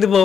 ഇതിപ്പോ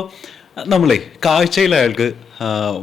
നമ്മളെ കാഴ്ചയിൽ അയാൾക്ക്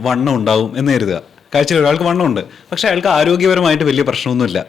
വണ്ണം ഉണ്ടാവും എന്ന് കരുതുക. കാഴ്ചയിൽ ഒരാൾക്ക് വണ്ണമുണ്ട്. പക്ഷെ അയാൾക്ക് ആരോഗ്യപരമായിട്ട് വലിയ പ്രശ്നമൊന്നുമില്ല.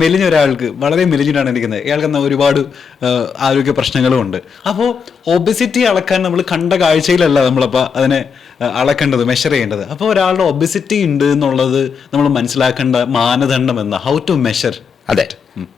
മെലിഞ്ഞ ഒരാൾക്ക് വളരെ മെലിഞ്ഞിട്ടാണ് ഇരിക്കുന്നത്. അയാൾക്ക് എന്നാൽ ഒരുപാട് ആരോഗ്യ പ്രശ്നങ്ങളും ഉണ്ട്. അപ്പോൾ ഒബിസിറ്റി അളക്കാൻ നമ്മൾ കണ്ട കാഴ്ചയിലല്ല നമ്മളപ്പോൾ അതിനെ അളക്കേണ്ടത് മെഷർ ചെയ്യേണ്ടത്. അപ്പോൾ ഒരാളുടെ ഒബിസിറ്റി ഉണ്ട് എന്നുള്ളത് നമ്മൾ മനസ്സിലാക്കേണ്ട മാനദണ്ഡം എന്താ? ഹൗ ടു മെഷർ അതെ.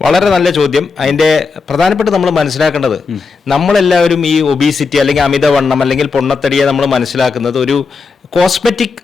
വളരെ നല്ല ചോദ്യം. അതിന്റെ പ്രധാനപ്പെട്ട നമ്മൾ മനസ്സിലാക്കേണ്ടത് നമ്മളെല്ലാവരും ഈ ഒബീസിറ്റി അല്ലെങ്കിൽ അമിതവണ്ണം അല്ലെങ്കിൽ പൊണ്ണത്തടിയെ നമ്മൾ മനസ്സിലാക്കുന്നത് ഒരു കോസ്മെറ്റിക്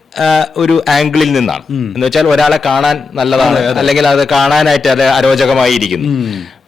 ഒരു ആംഗിളിൽ നിന്നാണ്. എന്ന് വെച്ചാൽ ഒരാളെ കാണാൻ നല്ലതാണ്. അല്ലെങ്കിൽ അത് കാണാനായിട്ട് അത് അരോചകമായിരിക്കുന്നു.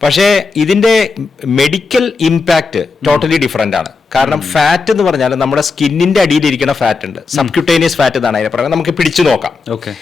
പക്ഷേ ഇതിന്റെ മെഡിക്കൽ ഇമ്പാക്ട് ടോട്ടലി ഡിഫറെന്റ് ആണ്. കാരണം ഫാറ്റ് എന്ന് പറഞ്ഞാൽ നമ്മുടെ സ്കിന്നിന്റെ അടിയിലിരിക്കുന്ന ഫാറ്റ് ഉണ്ട്. സബ്ക്യൂട്ടേനിയസ് ഫാറ്റ് എന്നാണ് അതിനെ പറയുന്നത്. നമുക്ക് പിടിച്ചു നോക്കാം. ഓക്കെ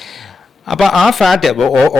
അപ്പൊ ആ ഫാറ്റ്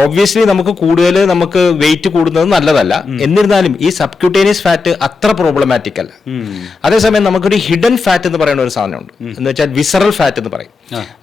ഓബ്വിയസ്ലി നമുക്ക് കൂടുതൽ നമുക്ക് വെയിറ്റ് കൂടുന്നത് നല്ലതല്ല. എന്നിരുന്നാലും ഈ സബ്ക്യൂട്ടേനിയസ് ഫാറ്റ് അത്ര പ്രോബ്ലമാറ്റിക് അല്ല. അതേസമയം നമുക്കൊരു ഹിഡൻ ഫാറ്റ് എന്ന് പറയുന്ന ഒരു സാധനമുണ്ട്. എന്ന് വെച്ചാൽ വിസറൽ ഫാറ്റ് എന്ന് പറയും.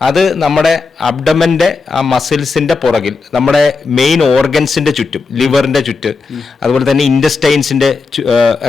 അത് നമ്മുടെ അബ്ഡമന്റെ ആ മസിൽസിന്റെ പുറകിൽ നമ്മുടെ മെയിൻ ഓർഗൻസിന്റെ ചുറ്റും ലിവറിന്റെ ചുറ്റ് അതുപോലെ തന്നെ ഇൻഡസ്റ്റൈൻസിന്റെ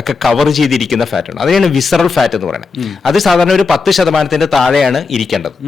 ഒക്കെ കവർ ചെയ്തിരിക്കുന്ന ഫാറ്റാണ് അതിനാണ് വിസറൽ ഫാറ്റ് എന്ന് പറയുന്നത്. അത് സാധാരണ ഒരു പത്ത് ശതമാനത്തിന്റെ താഴെയാണ് ഇരിക്കേണ്ടത്.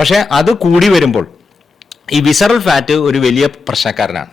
പക്ഷേ അത് കൂടി വരുമ്പോൾ ഈ വിസറൽ ഫാറ്റ് ഒരു വലിയ പ്രശ്നക്കാരനാണ്.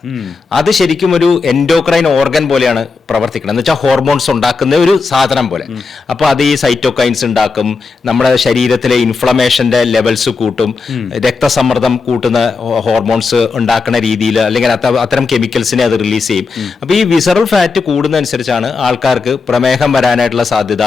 അത് ശരിക്കും ഒരു എൻഡോക്രൈൻ ഓർഗൻ പോലെയാണ് പ്രവർത്തിക്കുന്നത്. എന്ന് വെച്ചാൽ ഹോർമോൺസ് ഉണ്ടാക്കുന്ന ഒരു സാധനം പോലെ. അപ്പൊ അത് ഈ സൈറ്റോകൈൻസ് ഉണ്ടാക്കും. നമ്മുടെ ശരീരത്തിലെ ഇൻഫ്ലമേഷന്റെ ലെവൽസ് കൂട്ടും. രക്തസമ്മർദ്ദം കൂട്ടുന്ന ഹോർമോൺസ് ഉണ്ടാക്കുന്ന രീതിയിൽ അല്ലെങ്കിൽ അത്ത- അത്തരം കെമിക്കൽസിനെ അത് റിലീസ് ചെയ്യും. അപ്പൊ ഈ വിസറൽ ഫാറ്റ് കൂടുന്നതനുസരിച്ചാണ് ആൾക്കാർക്ക് പ്രമേഹം വരാനായിട്ടുള്ള സാധ്യത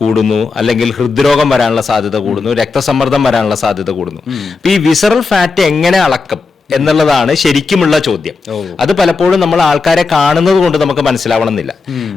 കൂടുന്നു അല്ലെങ്കിൽ ഹൃദ്രോഗം വരാനുള്ള സാധ്യത കൂടുന്നു രക്തസമ്മർദ്ദം വരാനുള്ള സാധ്യത കൂടുന്നു. അപ്പൊ ഈ വിസറൽ ഫാറ്റ് എങ്ങനെ അളക്കും എന്നുള്ളതാണ് ശരിക്കുമുള്ള ചോദ്യം. അത് പലപ്പോഴും നമ്മൾ ആൾക്കാരെ കാണുന്നത് കൊണ്ട് നമുക്ക് മനസ്സിലാവണമെന്നില്ല.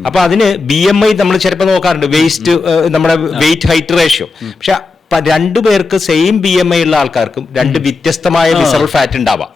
അപ്പൊ അതിന് ബി എം ഐ നമ്മൾ ചിലപ്പോൾ നോക്കാറുണ്ട് വേസ്റ്റ് നമ്മുടെ വെയിറ്റ് ഹൈറ്റ് റേഷ്യോ പക്ഷെ രണ്ടുപേർക്ക് രണ്ടു പേർക്ക് സെയിം ബി എം ഐ ഉള്ള ആൾക്കാർക്കും രണ്ട് വ്യത്യസ്തമായ വിസറൽ ഫാറ്റ് ഉണ്ടാവാം.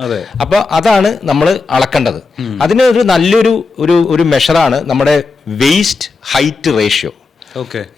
അപ്പൊ അതാണ് നമ്മൾ അളക്കേണ്ടത്. അതിന് ഒരു നല്ലൊരു ഒരു ഒരു മെഷറാണ് നമ്മുടെ വെയിസ്റ്റ് ഹൈറ്റ് റേഷ്യോ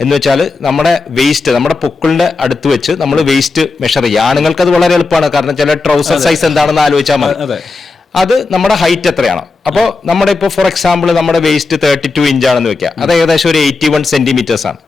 എന്ന് വെച്ചാൽ നമ്മുടെ വേസ്റ്റ് നമ്മുടെ പൊക്കിളിന്റെ അടുത്ത് വെച്ച് നമ്മൾ വേസ്റ്റ് മെഷർ ചെയ്യുക. ആണുങ്ങൾക്ക് അത് വളരെ എളുപ്പമാണ്. കാരണം ചില ട്രൗസർ സൈസ് എന്താണെന്ന് ആലോചിച്ചാൽ മതി. അതെ. നമ്മുടെ ഹൈറ്റ് എത്രയാണ്? അപ്പോൾ നമ്മുടെ ഇപ്പോൾ ഫോർ എക്സാമ്പിൾ നമ്മുടെ വേസ്റ്റ് തേർട്ടി ടു ഇഞ്ച് ആണെന്ന് വെക്കുക. അത് ഏകദേശം ഒരു എയ്റ്റി വൺ സെന്റിമീറ്റേഴ്സ് ആണ്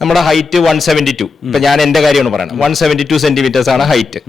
നമ്മുടെ ഹൈറ്റ് വൺ സെവന്റി ടു ഇപ്പൊ ഞാൻ എന്റെ കാര്യമാണ് പറയുന്നത് വൺ സെവന്റി ടു സെന്റിമീറ്റേഴ്സ് ആണ് height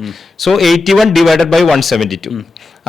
so eighty one divided by one seventy two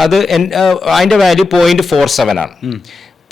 അത് അതിന്റെ അതിന്റെ വാല്യൂ പോയിന്റ് ഫോർ സെവൻ ആണ്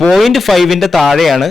പോയിന്റ് ഫൈവിന്റെ താഴെയാണ്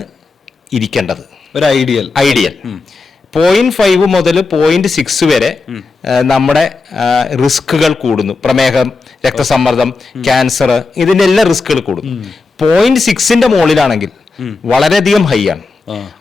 ഇരിക്കേണ്ടത്. ഒരു ഐഡിയൽ ഐഡിയൽ പോയിന്റ് ഫൈവ് മുതൽ പോയിന്റ് സിക്സ് വരെ നമ്മുടെ റിസ്കുകൾ കൂടുന്നു. പ്രമേഹം രക്തസമ്മർദ്ദം ക്യാൻസർ ഇതിന്റെ എല്ലാ റിസ്കുകൾ കൂടുന്നു. പോയിന്റ് സിക്സിന്റെ മുകളിലാണെങ്കിൽ വളരെയധികം ഹൈ ആണ്.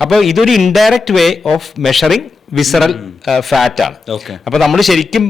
അപ്പോൾ ഇതൊരു indirect way of measuring visceral fat ആണ്. അപ്പൊ നമ്മൾ ശരിക്കും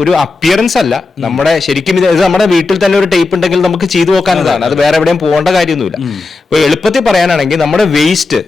ഒരു അപ്പിയറൻസ് അല്ല. നമ്മുടെ ശരിക്കും ഇത് ഇത് നമ്മുടെ വീട്ടിൽ തന്നെ ഒരു ടൈപ്പ് ഉണ്ടെങ്കിൽ നമുക്ക് ചെയ്തു നോക്കാനതാണ് അത് വേറെ എവിടെയും പോകേണ്ട കാര്യമൊന്നുമില്ല. അപ്പൊ എളുപ്പത്തിൽ പറയാനാണെങ്കിൽ നമ്മുടെ waist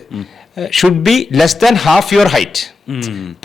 should be less than half your height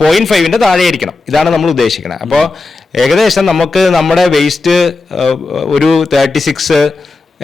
point ഫൈവിന്റെ താഴെ ആയിരിക്കണം. ഇതാണ് നമ്മൾ ഉദ്ദേശിക്കുന്നത് അപ്പോൾ ഏകദേശം നമുക്ക് നമ്മുടെ വേസ്റ്റ് ഒരു തേർട്ടി സിക്സ്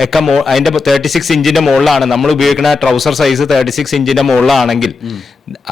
ഒക്കെ മോ അതിന്റെ തേർട്ടി സിക്സ് ഇഞ്ചിന്റെ മുകളിലാണ്. നമ്മൾ ഉപയോഗിക്കുന്ന ട്രൗസർ സൈസ് തേർട്ടി സിക്സ് ഇഞ്ചിന്റെ മുകളിലാണെങ്കിൽ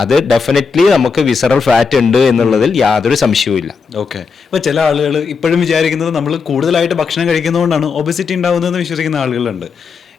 അത് ഡെഫിനറ്റ്ലി നമുക്ക് വിസറൽ ഫാറ്റ് ഉണ്ട് എന്നുള്ളതിൽ യാതൊരു സംശയവും ഇല്ല. ഓക്കെ ഇപ്പൊ ചില ആളുകൾ ഇപ്പോഴും വിചാരിക്കുന്നത് നമ്മൾ കൂടുതലായിട്ട് ഭക്ഷണം കഴിക്കുന്നതുകൊണ്ടാണ് ഒബസിറ്റി ഉണ്ടാവുന്നതെന്ന് വിശ്വസിക്കുന്ന ആളുകളുണ്ട്.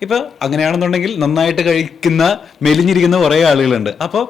ഇപ്പൊ അങ്ങനെയാണെന്നുണ്ടെങ്കിൽ നന്നായിട്ട് കഴിക്കുന്ന മെലിഞ്ഞിരിക്കുന്ന കുറേ ആളുകളുണ്ട്. അപ്പോൾ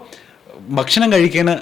ഭക്ഷണം കഴിക്കുന്ന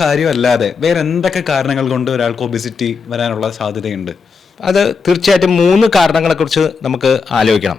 കാര്യമല്ലാതെ വേറെ എന്തൊക്കെ കാരണങ്ങൾ കൊണ്ട് ഒരാൾക്ക് ഒബിസിറ്റി വരാനുള്ള സാധ്യതയുണ്ട്? അത് തീർച്ചയായിട്ടും മൂന്ന് കാരണങ്ങളെക്കുറിച്ച് നമുക്ക് ആലോചിക്കണം.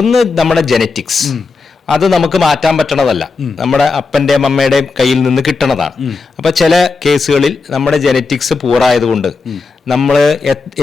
ഒന്ന് നമ്മുടെ ജനറ്റിക്സ്. അത് നമുക്ക് മാറ്റാൻ പറ്റണതല്ല. നമ്മുടെ അപ്പന്റെയും അമ്മയുടെയും കയ്യിൽ നിന്ന് കിട്ടണതാണ്. അപ്പൊ ചില കേസുകളിൽ നമ്മുടെ ജനറ്റിക്സ് പൂറായതുകൊണ്ട് നമ്മൾ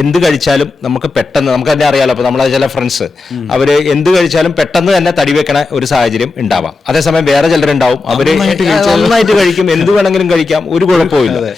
എന്ത് കഴിച്ചാലും നമുക്ക് പെട്ടെന്ന് നമുക്ക് തന്നെ അറിയാലോ അപ്പൊ നമ്മളെ ചില ഫ്രണ്ട്സ് അവർ എന്ത് കഴിച്ചാലും പെട്ടെന്ന് തന്നെ തടി വെക്കണ ഒരു സാഹചര്യം ഉണ്ടാവാം. അതേസമയം വേറെ ചിലരുണ്ടാവും. അവർ നന്നായിട്ട് നന്നായിട്ട് കഴിക്കും എന്ത് വേണമെങ്കിലും കഴിക്കാം ഒരു കുഴപ്പമില്ല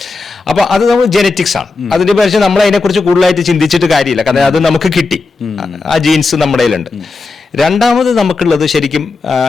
അപ്പൊ അത് നമ്മൾ ജനറ്റിക്സ് ആണ്. അതിന്റെ പക്ഷേ നമ്മൾ അതിനെക്കുറിച്ച് കൂടുതലായിട്ട് ചിന്തിച്ചിട്ട് കാര്യമില്ല. കാരണം അത് നമുക്ക് കിട്ടി. ആ ജീൻസ് നമ്മുടെ കയ്യിലുണ്ട്. രണ്ടാമത് നമുക്കുള്ളത് ശരിക്കും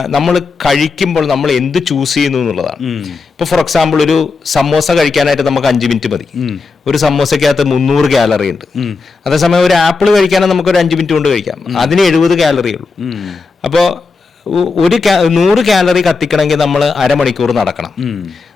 നമ്മൾ കഴിക്കുമ്പോൾ നമ്മൾ എന്ത് ചൂസ് ചെയ്യുന്നു എന്നുള്ളതാണ്. ഇപ്പൊ ഫോർ എക്സാമ്പിൾ ഒരു സമോസ കഴിക്കാനായിട്ട് നമുക്ക് അഞ്ച് മിനിറ്റ് മതി. ഒരു സമോസയ്ക്കകത്ത് മുന്നൂറ് കാലറി ഉണ്ട്. അതേസമയം ഒരു ആപ്പിൾ കഴിക്കാനും നമുക്ക് ഒരു അഞ്ച് മിനിറ്റ് കൊണ്ട് കഴിക്കാം. അതിന് എഴുപത് കാലറി ഉള്ളൂ. അപ്പോൾ ഒരു നൂറ് കാലറി കത്തിക്കണമെങ്കിൽ നമ്മൾ അരമണിക്കൂർ നടക്കണം.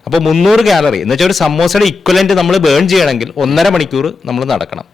അപ്പോൾ മുന്നൂറ് കാലറി എന്ന് വെച്ചാൽ ഒരു സമോസയുടെ ഇക്വലന്റ് നമ്മൾ ബേൺ ചെയ്യണമെങ്കിൽ ഒന്നര മണിക്കൂർ നമ്മൾ നടക്കണം.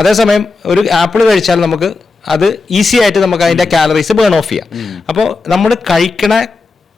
അതേസമയം ഒരു ആപ്പിൾ കഴിച്ചാൽ നമുക്ക് അത് ഈസി ആയിട്ട് നമുക്ക് അതിന്റെ കാലറീസ് ബേൺ ഓഫ് ചെയ്യാം. അപ്പോൾ നമ്മൾ കഴിക്കണ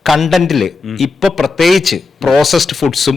കണ്ടന്റിൽ ഇപ്പൊ പ്രത്യേകിച്ച് പ്രോസസ്ഡ് ഫുഡ്സും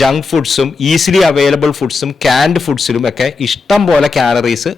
ജങ്ക് ഫുഡ്സും ഈസിലി അവൈലബിൾ ഫുഡ്സും ക്യാൻഡ് ഫുഡ്സിലും ഒക്കെ ഇഷ്ടം പോലെ കാലറീസ്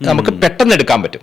നമുക്ക് പെട്ടെന്ന് എടുക്കാൻ പറ്റും.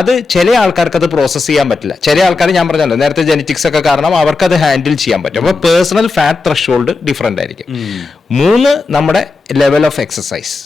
അത് ചില ആൾക്കാർക്ക് അത് പ്രോസസ്സ് ചെയ്യാൻ പറ്റില്ല. ചില ആൾക്കാർ ഞാൻ പറഞ്ഞല്ലോ നേരത്തെ ജനറ്റിക്സ് ഒക്കെ കാരണം അവർക്ക് അത് ഹാൻഡിൽ ചെയ്യാൻ പറ്റും. അപ്പോൾ പേഴ്സണൽ ഫാറ്റ് ത്രഷോൾഡ് ഡിഫറെന്റ് ആയിരിക്കും. മൂന്ന് നമ്മുടെ ലെവൽ ഓഫ് എക്സസൈസ്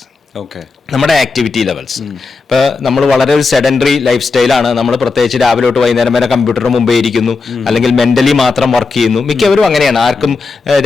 ഓക്കെ നമ്മുടെ ആക്ടിവിറ്റി ലെവൽസ് ഇപ്പൊ നമ്മൾ വളരെ ഒരു സെഡൻഡറി ലൈഫ് സ്റ്റൈലാണ് നമ്മൾ പ്രത്യേകിച്ച് രാവിലെ തൊട്ട് വൈകുന്നേരം വരെ കമ്പ്യൂട്ടറിന് മുമ്പേ ഇരിക്കുന്നു. അല്ലെങ്കിൽ മെന്റലി മാത്രം വർക്ക് ചെയ്യുന്നു. മിക്കവരും അങ്ങനെയാണ്. ആർക്കും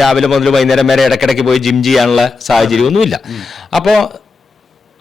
രാവിലെ മുതൽ വൈകുന്നേരം വരെ ഇടയ്ക്കിടയ്ക്ക് പോയി ജിം ചെയ്യാനുള്ള സാഹചര്യമൊന്നുമില്ല. അപ്പോൾ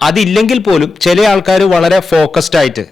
അതില്ലെങ്കിൽ പോലും ചില ആൾക്കാർ വളരെ ഫോക്കസ്ഡ് ആയിട്ട്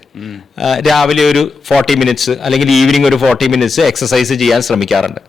രാവിലെ ഒരു ഫോർട്ടി മിനിറ്റ്സ് അല്ലെങ്കിൽ ഈവനിങ് ഒരു ഫോർട്ടി മിനിറ്റ്സ് എക്സസൈസ് ചെയ്യാൻ ശ്രമിക്കാറുണ്ട്.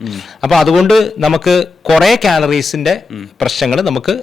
അപ്പൊ അതുകൊണ്ട് നമുക്ക് കുറെ കാലറീസിന്റെ പ്രശ്നങ്ങൾ നമുക്ക്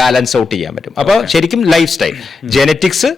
ബാലൻസ് ഔട്ട് ചെയ്യാൻ പറ്റും. അപ്പോൾ ശരിക്കും ലൈഫ് സ്റ്റൈൽ ജെനറ്റിക്സ്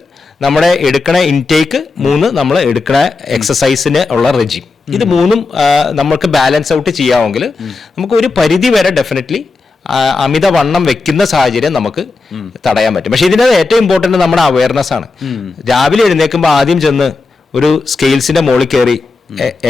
നമ്മുടെ എടുക്കണ ഇൻടേക്ക് മൂന്ന് നമ്മൾ എടുക്കണ എക്സസൈസിന് ഉള്ള റെജിം ഇത് മൂന്നും നമ്മൾക്ക് നമുക്ക് ബാലൻസ് ഔട്ട് ചെയ്യാമെങ്കിൽ നമുക്ക് ഒരു പരിധി വരെ ഡെഫിനറ്റ്ലി അമിത വണ്ണം വെക്കുന്ന സാഹചര്യം നമുക്ക് തടയാൻ പറ്റും. പക്ഷെ ഇതിനകത്ത് ഏറ്റവും ഇമ്പോർട്ടന്റ് നമ്മുടെ അവയർനെസ് ആണ്. രാവിലെ എഴുന്നേൽക്കുമ്പോൾ ആദ്യം ചെന്ന് ഒരു സ്കെയിൽസിന്റെ മുകളിൽ കയറി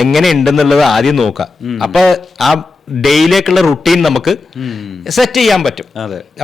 എങ്ങനെ ഉണ്ടെന്നുള്ളത് ആദ്യം നോക്കുക. അപ്പൊ ആ ഡേയിലേക്കുള്ള റുട്ടീൻ നമുക്ക് സെറ്റ് ചെയ്യാൻ പറ്റും.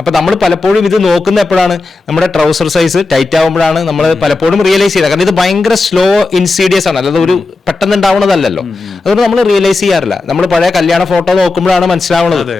അപ്പൊ നമ്മൾ പലപ്പോഴും ഇത് നോക്കുന്ന എപ്പോഴാണ് നമ്മുടെ ട്രൗസർ സൈസ് ടൈറ്റ് ആവുമ്പോഴാണ് നമ്മൾ പലപ്പോഴും റിയലൈസ് ചെയ്യുന്നത് കാരണം ഇത് ഭയങ്കര സ്ലോ ഇൻസീഡിയസ് ആണ്. അല്ലാതെ ഒരു പെട്ടെന്ന് ഉണ്ടാവുന്നതല്ലല്ലോ അതുകൊണ്ട് നമ്മൾ റിയലൈസ് ചെയ്യാറില്ല. നമ്മൾ പഴയ കല്യാണ ഫോട്ടോ നോക്കുമ്പോഴാണ് മനസ്സിലാവുന്നത്.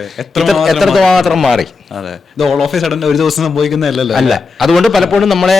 എത്രത്തോളം മാറി. ഒരു ദിവസം സംഭവിക്കുന്നതല്ലോ അല്ല? അതുകൊണ്ട് പലപ്പോഴും നമ്മളെ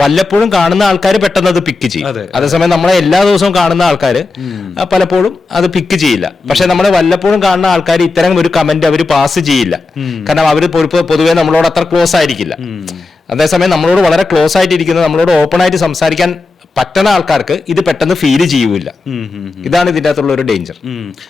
വല്ലപ്പോഴും കാണുന്ന ആൾക്കാർ പെട്ടെന്ന് അത് പിക്ക് ചെയ്യും. അതെ. അതേസമയം നമ്മളെ എല്ലാ ദിവസവും കാണുന്ന ആൾക്കാർ പലപ്പോഴും അത് പിക്ക് ചെയ്യില്ല. പക്ഷെ നമ്മളെ വല്ലപ്പോഴും കാണുന്ന ആൾക്കാർ ഇത്തരം ഒരു കമന്റ് അവർ പാസ് ചെയ്യില്ല. കാരണം അവർ പൊതുവെ നമ്മളോട് അത്ര ക്ലോസ് ആയിരിക്കില്ല. അതേസമയം നമ്മളോട് വളരെ ക്ലോസ് ആയിട്ടിരിക്കുന്നത് നമ്മളോട് ഓപ്പൺ ആയിട്ട് സംസാരിക്കാൻ പറ്റുന്ന ആൾക്കാർക്ക് ഇത് പെട്ടെന്ന് ഫീൽ ചെയ്യൂല ഇതാണ് ഇതിന്റെ അകത്തുള്ള ഒരു ഡേഞ്ചർ.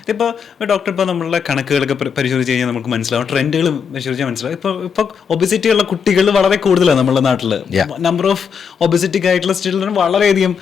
ഇപ്പൊ ഡോക്ടർ ഇപ്പൊ നമ്മളുടെ കണക്കുകളൊക്കെ പരി- പരിശോധിച്ച് കഴിഞ്ഞാൽ നമുക്ക് മനസ്സിലാവും. ട്രെൻഡുകൾ പരിശോധിച്ചാൽ മനസ്സിലാവും. ഇപ്പൊ ഇപ്പൊ ഒബിസിറ്റി ഉള്ള കുട്ടികൾ വളരെ കൂടുതലാണ് നമ്മുടെ നാട്ടിൽ. Yeah. നമ്പർ ഓഫ് ഒബിസിറ്റിക് ആയിട്ടുള്ള ചിൽഡ്രൻ വളരെയധികം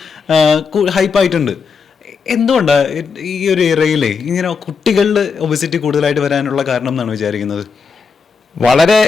ഹൈപ്പ് ആയിട്ടുണ്ട്. എന്തുകൊണ്ടാണ് ഈ ഒരു ഏരിയയിലേ ഇങ്ങനെ കുട്ടികളിൽ ഒബിസിറ്റി കൂടുതലായിട്ട് വരാനുള്ള കാരണം എന്നാണ് വിചാരിക്കുന്നത്? വളരെ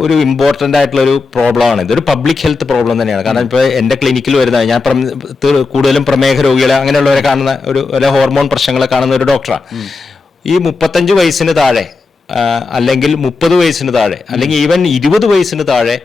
ഒരു ഇമ്പോർട്ടന്റ് ആയിട്ടുള്ള ഒരു പ്രോബ്ലമാണ് ഇതൊരു പബ്ലിക് ഹെൽത്ത് പ്രോബ്ലം തന്നെയാണ്. കാരണം ഇപ്പോൾ എന്റെ ക്ലിനിക്കിൽ വരുന്ന ഞാൻ കൂടുതലും പ്രമേഹ രോഗികളെ അങ്ങനെയുള്ളവരെ കാണുന്ന ഒരു ഹോർമോൺ പ്രശ്നങ്ങളെ കാണുന്ന ഒരു ഡോക്ടറാണ് ഈ മുപ്പത്തഞ്ച് വയസ്സിന് താഴെ അല്ലെങ്കിൽ മുപ്പത് വയസ്സിന് താഴെ അല്ലെങ്കിൽ ഈവൻ ഇരുപത് വയസ്സിന് താഴെ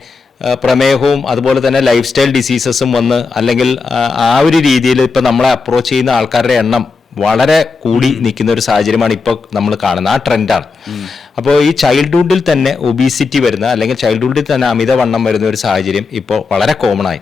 പ്രമേഹവും അതുപോലെ തന്നെ ലൈഫ് സ്റ്റൈൽ ഡിസീസസും വന്ന് അല്ലെങ്കിൽ ആ, ആ ഒരു രീതിയിൽ ഇപ്പം നമ്മളെ അപ്രോച്ച് ചെയ്യുന്ന ആൾക്കാരുടെ എണ്ണം വളരെ കൂടി നിൽക്കുന്ന ഒരു സാഹചര്യമാണ് ഇപ്പോൾ നമ്മൾ കാണുന്നത്. ആ ട്രെൻഡാണ്. അപ്പോൾ ഈ ചൈൽഡ്ഹുഡിൽ തന്നെ ഒബീസിറ്റി വരുന്ന അല്ലെങ്കിൽ ചൈൽഡ്ഹുഡിൽ തന്നെ അമിതവണ്ണം വരുന്ന ഒരു സാഹചര്യം ഇപ്പോൾ വളരെ കോമൺ ആയി.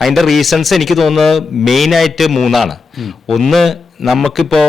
അതിന്റെ റീസൺസ് എനിക്ക് തോന്നുന്നത് മെയിൻ ആയിട്ട് മൂന്നാണ്. ഒന്ന് നമുക്കിപ്പോൾ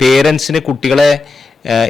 പേരൻസിന് കുട്ടികളെ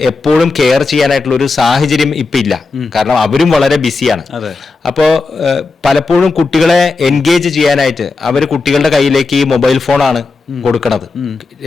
എപ്പോഴും കെയർ ചെയ്യാനായിട്ടുള്ള ഒരു സാഹചര്യം ഇപ്പം ഇല്ല. കാരണം അവരും വളരെ ബിസിയാണ് അപ്പോൾ പലപ്പോഴും കുട്ടികളെ എൻഗേജ് ചെയ്യാനായിട്ട് അവർ കുട്ടികളുടെ കയ്യിലേക്ക് ഈ മൊബൈൽ ഫോണാണ് കൊടുക്കണത്.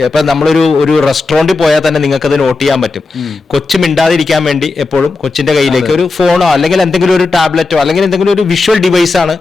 ഇപ്പൊ നമ്മളൊരു ഒരു റെസ്റ്റോറന്റിൽ പോയാൽ തന്നെ നിങ്ങൾക്ക് അത് നോട്ട് ചെയ്യാൻ പറ്റും. കൊച്ചു മിണ്ടാതിരിക്കാൻ വേണ്ടി എപ്പോഴും കൊച്ചിന്റെ കയ്യിലേക്ക് ഒരു ഫോണോ അല്ലെങ്കിൽ എന്തെങ്കിലും ഒരു ടാബ്ലറ്റോ അല്ലെങ്കിൽ എന്തെങ്കിലും ഒരു വിഷ്വൽ ഡിവൈസ് ആണ്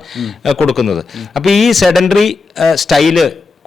കൊടുക്കുന്നത്. അപ്പൊ ഈ സെഡൻഡറി സ്റ്റൈൽ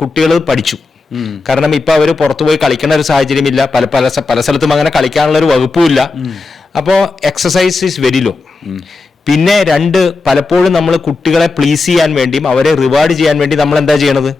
കുട്ടികൾ പഠിച്ചു. കാരണം ഇപ്പൊ അവർ പുറത്തു പോയി കളിക്കുന്ന ഒരു സാഹചര്യമില്ല. പല പല പല സ്ഥലത്തും അങ്ങനെ കളിക്കാനുള്ള ഒരു വകുപ്പുമില്ല അപ്പോൾ എക്സസൈസ് ഈസ് വെരി ലോ പിന്നെ രണ്ട് പലപ്പോഴും നമ്മൾ കുട്ടികളെ പ്ലീസ് ചെയ്യാൻ വേണ്ടിയും അവരെ റിവാർഡ് ചെയ്യാൻ വേണ്ടി നമ്മൾ എന്താ ചെയ്യണത്?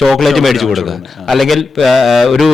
ചോക്ലേറ്റ് മേടിച്ചു കൊടുക്കുക. അല്ലെങ്കിൽ ഒരു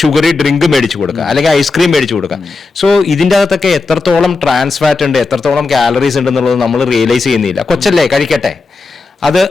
ഷുഗറി ഡ്രിങ്ക് മേടിച്ചു കൊടുക്കുക. അല്ലെങ്കിൽ ഐസ്ക്രീം മേടിച്ചു കൊടുക്കുക. സോ ഇതിന്റെ അകത്തൊക്കെ എത്രത്തോളം ട്രാൻസ് ഫാറ്റ് ഉണ്ട് എത്രത്തോളം കാലറീസ് ഉണ്ട് എന്നുള്ളത് നമ്മൾ റിയലൈസ് ചെയ്യുന്നില്ല. കൊച്ചല്ലേ കഴിക്കട്ടെ. അത്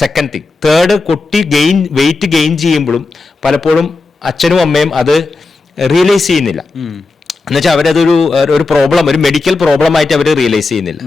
സെക്കൻഡ് തിങ് തേർഡ് കുട്ടി ഗെയിൻ വെയിറ്റ് ഗെയിൻ ചെയ്യുമ്പോഴും പലപ്പോഴും അച്ഛനും അമ്മയും അത് റിയലൈസ് ചെയ്യുന്നില്ല. എന്നുവെച്ചാൽ അവരതൊരു ഒരു പ്രോബ്ലം ഒരു മെഡിക്കൽ പ്രോബ്ലം ആയിട്ട് അവർ റിയലൈസ് ചെയ്യുന്നില്ല.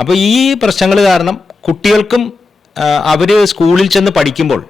അപ്പോൾ ഈ പ്രശ്നങ്ങൾ കാരണം കുട്ടികൾക്കും അവർ സ്കൂളിൽ ചെന്ന് പഠിക്കുമ്പോൾ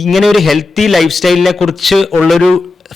ഇങ്ങനെ ഒരു ഹെൽത്തി ലൈഫ് സ്റ്റൈലിനെ കുറിച്ച് ഉള്ളൊരു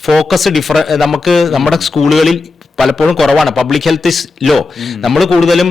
ഫോക്കസ് ഡിഫറ നമുക്ക് നമ്മുടെ സ്കൂളുകളിൽ പലപ്പോഴും കുറവാണ്. പബ്ലിക് ഹെൽത്ത് ഇസ് ലോ നമ്മൾ കൂടുതലും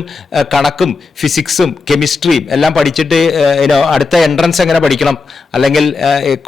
കണക്കും ഫിസിക്സും കെമിസ്ട്രിയും എല്ലാം പഠിച്ചിട്ട് അടുത്ത എൻട്രൻസ് എങ്ങനെ പഠിക്കണം? അല്ലെങ്കിൽ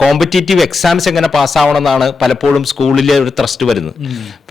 കോമ്പറ്റേറ്റീവ് എക്സാംസ് എങ്ങനെ പാസ്സാവണം എന്നാണ് പലപ്പോഴും സ്കൂളിലെ ഒരു ത്രസ്റ്റ് വരുന്നത്.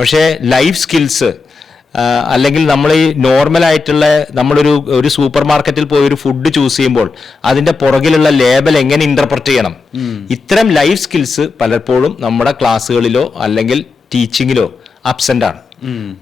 പക്ഷേ ലൈഫ് സ്കിൽസ് അല്ലെങ്കിൽ നമ്മൾ ഈ നോർമൽ ആയിട്ടുള്ള നമ്മളൊരു ഒരു സൂപ്പർ മാർക്കറ്റിൽ പോയി ഒരു ഫുഡ് ചൂസ് ചെയ്യുമ്പോൾ അതിന്റെ പുറകിലുള്ള ലേബൽ എങ്ങനെ ഇന്റർപ്രറ്റ് ചെയ്യണം? ഇത്തരം ലൈഫ് സ്കിൽസ് പലപ്പോഴും നമ്മുടെ ക്ലാസ്സുകളിലോ അല്ലെങ്കിൽ ടീച്ചിങ്ങിലോ അബ്സെന്റ് ആണ്.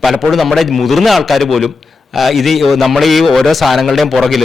പലപ്പോഴും നമ്മുടെ മുതിർന്ന ആൾക്കാർ പോലും ഇത് നമ്മുടെ ഈ ഓരോ സാധനങ്ങളുടെയും പുറകിൽ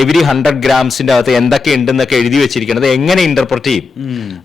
എവരി ഹൺഡ്രഡ് ഗ്രാംസിന്റെ അകത്ത് എന്തൊക്കെ ഉണ്ടെന്നൊക്കെ എഴുതി വെച്ചിരിക്കുന്നത് എങ്ങനെ ഇന്റർപ്രറ്റ് ചെയ്യും?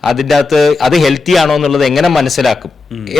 അതിന്റെ അകത്ത് അത് ഹെൽത്തി ആണോ എന്നുള്ളത് എങ്ങനെ മനസ്സിലാക്കും?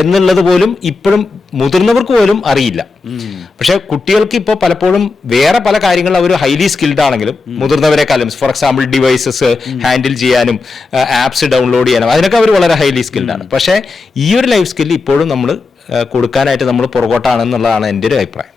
എന്നുള്ളത് പോലും ഇപ്പോഴും മുതിർന്നവർക്ക് പോലും അറിയില്ല. പക്ഷെ കുട്ടികൾക്ക് ഇപ്പോൾ പലപ്പോഴും വേറെ പല കാര്യങ്ങളും അവർ ഹൈലി സ്കിൽഡ് ആണെങ്കിലും മുതിർന്നവരെക്കാളും ഫോർ എക്സാമ്പിൾ ഡിവൈസസ് ഹാൻഡിൽ ചെയ്യാനും ആപ്സ് ഡൗൺലോഡ് ചെയ്യാനും അതിനൊക്കെ അവർ വളരെ ഹൈലി സ്കിൽഡ് ആണ്. പക്ഷേ ഈ ഒരു ലൈഫ് സ്കില്ല് ഇപ്പോഴും നമ്മൾ കൊടുക്കാനായിട്ട് നമ്മൾ പുറകോട്ടാണെന്നുള്ളതാണ് എന്റെ ഒരു അഭിപ്രായം.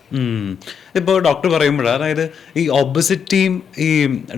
ഇപ്പോൾ ഇപ്പോ ഡോക്ടർ പറയുമ്പോൾ അതായത് ഈ ഒബസിറ്റിയും ഈ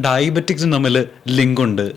ഡയബറ്റിക്സും തമ്മിൽ ലിങ്ക് ഉണ്ട്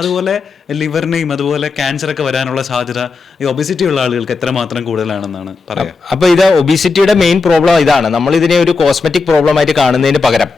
അതുപോലെ ലിവറിനെയും അതുപോലെ ക്യാൻസർ ഒക്കെ വരാനുള്ള സാധ്യത ഈ ഒബിസിറ്റി ഉള്ള ആളുകൾക്ക് എത്രമാത്രം കൂടുതലാണെന്നാണ് പറയാം അപ്പൊ ഇത് ഒബിസിറ്റിയുടെ മെയിൻ പ്രോബ്ലം ഇതാണ്. നമ്മൾ ഇതിനെ ഒരു കോസ്മെറ്റിക് പ്രോബ്ലം ആയിട്ട് കാണുന്നതിന് പകരം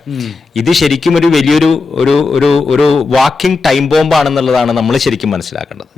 ഇത് ശരിക്കും ഒരു വലിയൊരു ഒരു ഒരു ഒരു വാക്കിംഗ് ടൈം ബോംബ് ആണെന്നുള്ളതാണ് നമ്മൾ ശരിക്കും മനസ്സിലാക്കേണ്ടത്.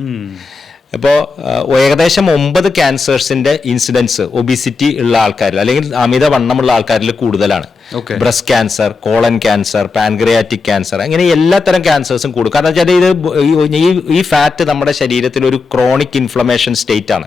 ഇപ്പോൾ ഏകദേശം ഒമ്പത് ക്യാൻസേഴ്സിന്റെ ഇൻസിഡൻസ് ഒബിസിറ്റി ഉള്ള ആൾക്കാരിൽ അല്ലെങ്കിൽ അമിത വണ്ണമുള്ള ആൾക്കാരിൽ കൂടുതലാണ്. Breast cancer colon cancer pancreatic cancer അങ്ങനെ എല്ലാത്തരം ക്യാൻസേഴ്സും കൂടും. കാരണം വെച്ചാൽ ഇത് ഈ- ഈ ഈ ഫാറ്റ് നമ്മുടെ ശരീരത്തിൽ ഒരു ക്രോണിക് ഇൻഫ്ലമേഷൻ സ്റ്റേറ്റ് ആണ്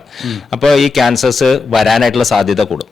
അപ്പോൾ ഈ ക്യാൻസേഴ്സ് വരാനായിട്ടുള്ള സാധ്യത കൂടും.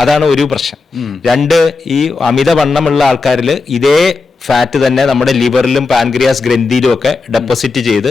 അതാണ് ഒരു പ്രശ്നം. രണ്ട് ഈ അമിതവണ്ണമുള്ള ആൾക്കാരിൽ ഇതേ ഫാറ്റ് തന്നെ നമ്മുടെ ലിവറിലും പാൻക്രിയാസ് ഗ്രന്ഥിയിലും ഒക്കെ ഡെപ്പോസിറ്റ് ചെയ്ത്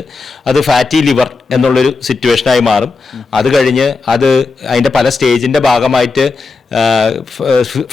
അത് ഫാറ്റി ലിവർ എന്നുള്ളൊരു സിറ്റുവേഷനായി മാറും. അത് കഴിഞ്ഞ് അത് അതിന്റെ പല സ്റ്റേജിന്റെ ഭാഗമായിട്ട്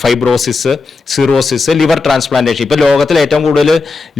ഫൈബ്രോസിസ് സിറോസിസ് ലിവർ ട്രാൻസ്പ്ലാന്റേഷൻ ഇപ്പൊ ലോകത്തിൽ ഏറ്റവും കൂടുതൽ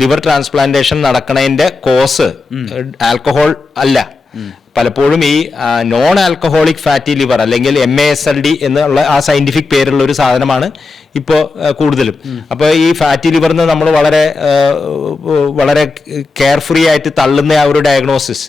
ലിവർ ട്രാൻസ്പ്ലാന്റേഷൻ നടക്കുന്നതിന്റെ കോസ് ആൽക്കഹോൾ അല്ല. പലപ്പോഴും ഈ നോൺ ആൽക്കഹോളിക് ഫാറ്റി ലിവർ അല്ലെങ്കിൽ M A S L D എന്നുള്ള ആ സയന്റിഫിക് പേരുള്ള ഒരു സാധനമാണ് ഇപ്പോൾ കൂടുതലും. അപ്പോൾ ഈ ഫാറ്റി ലിവറിന് നമ്മൾ വളരെ വളരെ കെയർ ആയിട്ട് തള്ളുന്ന ആ ഒരു ഡയഗ്നോസിസ്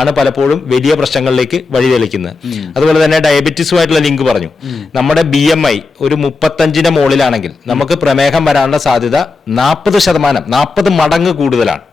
ആണ് പലപ്പോഴും വലിയ പ്രശ്നങ്ങളിലേക്ക് വഴിതെളിക്കുന്നത്. അതുപോലെ തന്നെ ഡയബറ്റീസുമായിട്ടുള്ള ലിങ്ക് പറഞ്ഞു. നമ്മുടെ ബി എം ഐ ഒരു മുപ്പത്തഞ്ചിന് മുകളിലാണെങ്കിൽ നമുക്ക് പ്രമേഹം വരാനുള്ള സാധ്യത നാൽപ്പത് ശതമാനം നാൽപ്പത് മടങ്ങ് കൂടുതലാണ്.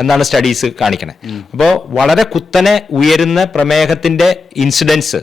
എന്നാണ് സ്റ്റഡീസ് കാണിക്കണേ. അപ്പോൾ വളരെ കുത്തനെ ഉയരുന്ന പ്രമേഹത്തിന്റെ ഇൻസിഡൻസ്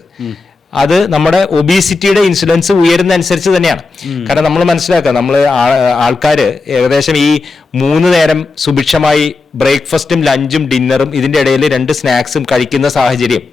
അത് നമ്മുടെ ഒബീസിറ്റിയുടെ ഇൻസിഡൻസ് ഉയരുന്ന അനുസരിച്ച് തന്നെയാണ്. കാരണം നമ്മൾ മനസ്സിലാക്കുക നമ്മൾ ആൾക്കാർ ഏകദേശം ഈ മൂന്ന് നേരം സുഭിക്ഷമായി ബ്രേക്ക്ഫാസ്റ്റും ലഞ്ചും ഡിന്നറും ഇതിന്റെ ഇടയിൽ രണ്ട് സ്നാക്സും കഴിക്കുന്ന സാഹചര്യം.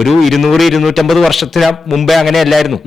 ഒരു ഇരുന്നൂറ് ഇരുന്നൂറ്റമ്പത് വർഷത്തിന് മുമ്പേ അങ്ങനെയല്ലായിരുന്നു.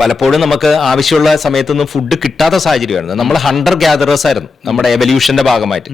പലപ്പോഴും നമുക്ക് ആവശ്യമുള്ള സമയത്തൊന്നും ഫുഡ് കിട്ടാത്ത സാഹചര്യമായിരുന്നു. നമ്മൾ ഹണ്ടർ ഗ്യാദറേഴ്സ് ആയിരുന്നു നമ്മുടെ എവല്യൂഷന്റെ ഭാഗമായിട്ട്.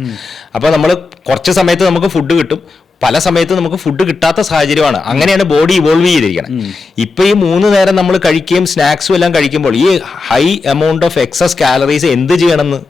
അപ്പൊ നമ്മൾ കുറച്ച് സമയത്ത് നമുക്ക് ഫുഡ് കിട്ടും പല സമയത്ത് നമുക്ക് ഫുഡ് കിട്ടാത്ത സാഹചര്യമാണ്. അങ്ങനെയാണ് ബോഡി ഇവോൾവ് ചെയ്തിരിക്കുന്നത് ഇപ്പൊ ഈ മൂന്ന് നേരം നമ്മൾ കഴിക്കുകയും സ്നാക്സും എല്ലാം കഴിക്കുമ്പോൾ ഈ high amount of excess calories എന്ത് ചെയ്യണമെന്ന്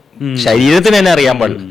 ശരീരത്തിന് തന്നെ അറിയാൻ പാടില്ല.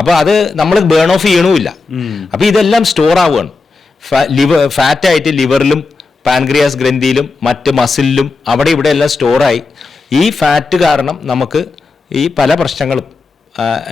അപ്പൊ അത് നമ്മൾ ബേൺ ഓഫ് ചെയ്യണമില്ല അപ്പൊ ഇതെല്ലാം സ്റ്റോർ ആവുകയാണ്. ലിവർ ഫാറ്റായിട്ട് ലിവറിലും പാൻക്രിയാസ് ഗ്രന്ഥിയിലും മറ്റ് മസിലിലും അവിടെ ഇവിടെ എല്ലാം സ്റ്റോറായി. ഈ ഫാറ്റ് കാരണം നമുക്ക് ഈ പല പ്രശ്നങ്ങളും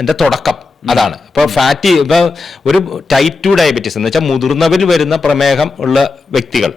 എന്റെ തുടക്കം അതാണ്. ഇപ്പോൾ ഫാറ്റി ഇപ്പോൾ ഒരു ടൈപ്പ് ടു ഡയബറ്റീസ് എന്ന് വെച്ചാൽ മുതിർന്നവരിൽ വരുന്ന പ്രമേഹം ഉള്ള വ്യക്തികൾ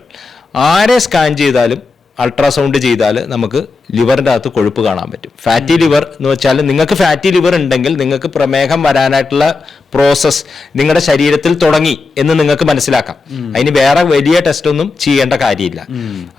ആരെ സ്കാൻ ചെയ്താലും അൾട്രാസൗണ്ട് ചെയ്താൽ നമുക്ക് ലിവറിന്റെ അകത്ത് കൊഴുപ്പ് കാണാൻ പറ്റും. ഫാറ്റി ലിവർ എന്ന് വെച്ചാൽ നിങ്ങൾക്ക് ഫാറ്റി ലിവർ ഉണ്ടെങ്കിൽ നിങ്ങൾക്ക് പ്രമേഹം വരാനായിട്ടുള്ള പ്രോസസ്സ് നിങ്ങളുടെ ശരീരത്തിൽ തുടങ്ങി എന്ന് നിങ്ങൾക്ക് മനസ്സിലാക്കാം. അതിന് വേറെ വലിയ ടെസ്റ്റ് ഒന്നും ചെയ്യേണ്ട കാര്യമില്ല.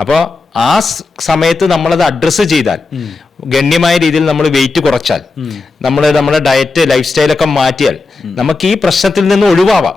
അപ്പോൾ ആ സമയത്ത് നമ്മളത് അഡ്രസ്സ് ചെയ്താൽ ഗണ്യമായ രീതിയിൽ നമ്മൾ വെയിറ്റ് കുറച്ചാൽ നമ്മൾ നമ്മുടെ ഡയറ്റ് ലൈഫ് സ്റ്റൈലൊക്കെ മാറ്റിയാൽ നമുക്ക് ഈ പ്രശ്നത്തിൽ നിന്ന് ഒഴിവാവാം.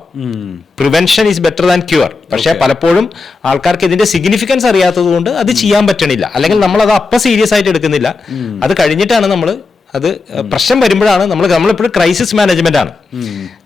Prevention is better than cure പക്ഷെ പലപ്പോഴും ആൾക്കാർക്ക് ഇതിന്റെ സിഗ്നിഫിക്കൻസ് അറിയാത്തത് കൊണ്ട് അത് ചെയ്യാൻ പറ്റണില്ല. അല്ലെങ്കിൽ നമ്മൾ അത് അപ്പൊ സീരിയസ് ആയിട്ട് എടുക്കുന്നില്ല. അത് കഴിഞ്ഞിട്ടാണ് നമ്മൾ അത് പ്രശ്നം വരുമ്പോഴാണ് നമ്മൾ നമ്മളിപ്പോഴും ക്രൈസിസ് മാനേജ്മെന്റ് ആണ്.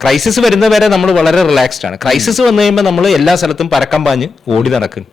ക്രൈസിസ് വരുന്നവരെ നമ്മൾ വളരെ റിലാക്സ്ഡ് ആണ്. ക്രൈസിസ് വന്നു കഴിയുമ്പോൾ നമ്മൾ എല്ലാ സ്ഥലത്തും പരക്കം പാഞ്ഞ് ഓടി നടക്കും.